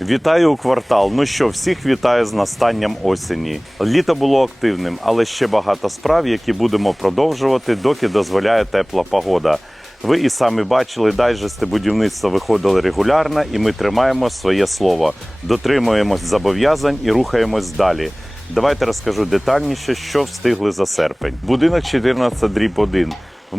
Вітаю у квартал. Ну що, всіх вітаю з настанням осені. Літо було активним, але ще багато справ, які будемо продовжувати, доки дозволяє тепла погода. Ви і самі бачили, дайджести будівництва виходили регулярно, і ми тримаємо своє слово, дотримуємось зобов'язань і рухаємось далі. Давайте розкажу детальніше, що встигли за серпень. Будинок 14 дріб 1. В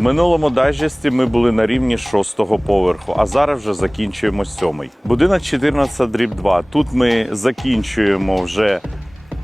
минулому дайджесті ми були на рівні шостого поверху, а зараз вже закінчуємо сьомий. Будинок 14 дріб 2. Тут ми закінчуємо вже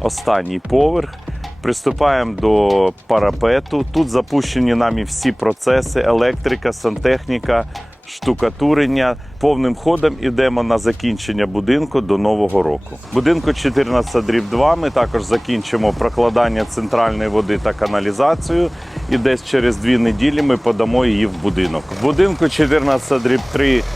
останній поверх. Приступаємо до парапету. Тут запущені нами всі процеси: електрика, сантехніка, штукатурення. Повним ходом ідемо на закінчення будинку до нового року. Будинку 14 дріб 2 ми також закінчимо прокладання центральної води та каналізацію. І десь через дві неділі ми подамо її в будинок. В будинку 14 дріб 3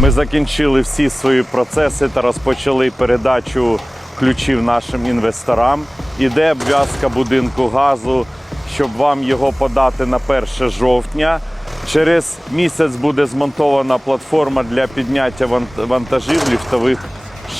ми закінчили всі свої процеси та розпочали передачу ключів нашим інвесторам. Іде обв'язка будинку газу, щоб вам його подати на 1 жовтня. Через місяць буде змонтована платформа для підняття вант- вантажів в ліфтових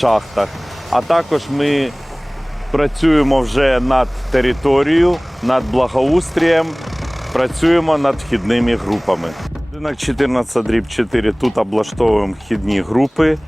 шахтах. А також ми працюємо вже над територією, над благоустрієм, працюємо над вхідними групами. Будинок 14 дріб 4 тут облаштовуємо вхідні групи,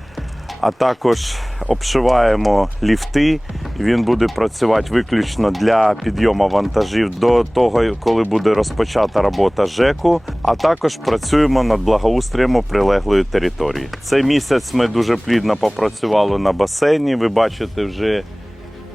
а також обшиваємо ліфти. Він буде працювати виключно для підйому вантажів до того, коли буде розпочата робота ЖЕКу. А також працюємо над благоустрієм прилеглої території. Цей місяць ми дуже плідно попрацювали на басейні. Ви бачите, вже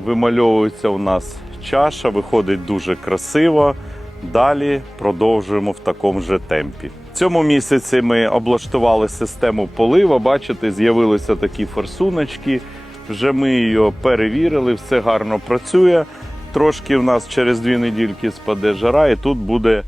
вимальовується у нас чаша, виходить дуже красиво. Далі продовжуємо в такому же темпі. Цьому місяці ми облаштували систему полива. Бачите, з'явилися такі форсуночки. Вже ми її перевірили, все гарно працює. Трошки в нас через дві недільки спаде жара, і тут буде,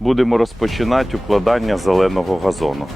будемо розпочинати укладання зеленого газону.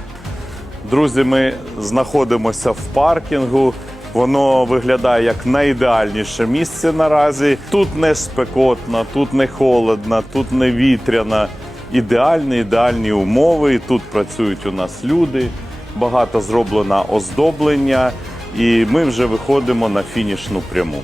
Друзі, ми знаходимося в паркінгу. Воно виглядає як найідеальніше місце наразі. Тут не спекотно, тут не холодно, тут не вітряно. Ідеальні, ідеальні умови. Тут працюють у нас люди. Багато зроблено оздоблення, і ми вже виходимо на фінішну пряму.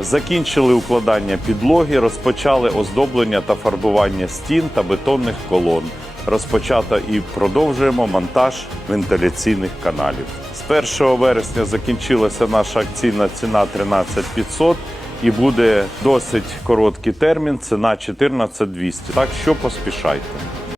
Закінчили укладання підлоги, розпочали оздоблення та фарбування стін та бетонних колон. Розпочато і продовжуємо монтаж вентиляційних каналів. З 1 вересня закінчилася наша акційна ціна 13 500 і буде досить короткий термін, ціна 14 200. Так що поспішайте.